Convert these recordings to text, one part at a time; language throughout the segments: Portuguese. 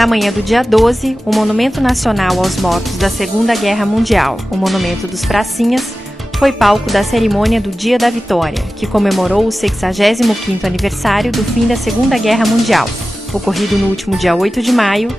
Na manhã do dia 12, o Monumento Nacional aos Mortos da Segunda Guerra Mundial, o Monumento dos Pracinhas, foi palco da cerimônia do Dia da Vitória, que comemorou o 65º aniversário do fim da Segunda Guerra Mundial, ocorrido no último dia 8 de maio,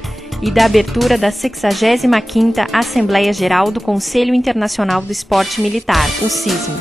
e da abertura da 65ª Assembleia Geral do Conselho Internacional do Esporte Militar, o CISM.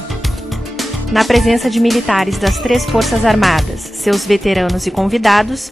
Na presença de militares das três Forças Armadas, seus veteranos e convidados,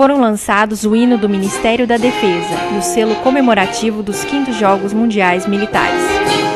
foram lançados o hino do Ministério da Defesa e o selo comemorativo dos quintos Jogos Mundiais Militares.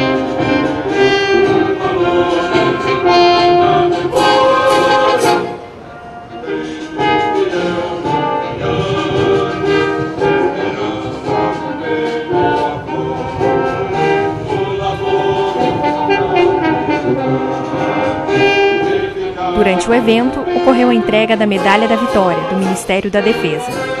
Durante o evento, ocorreu a entrega da Medalha da Vitória do Ministério da Defesa.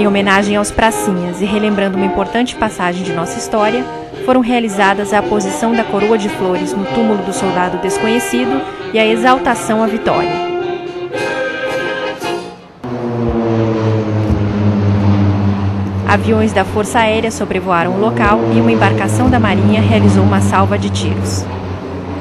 Em homenagem aos pracinhas e relembrando uma importante passagem de nossa história, foram realizadas a posição da coroa de flores no túmulo do soldado desconhecido e a exaltação à vitória. Aviões da Força Aérea sobrevoaram o local e uma embarcação da Marinha realizou uma salva de tiros.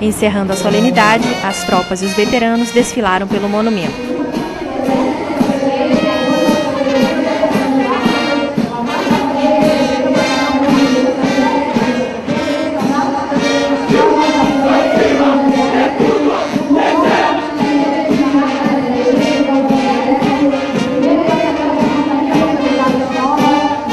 Encerrando a solenidade, as tropas e os veteranos desfilaram pelo monumento.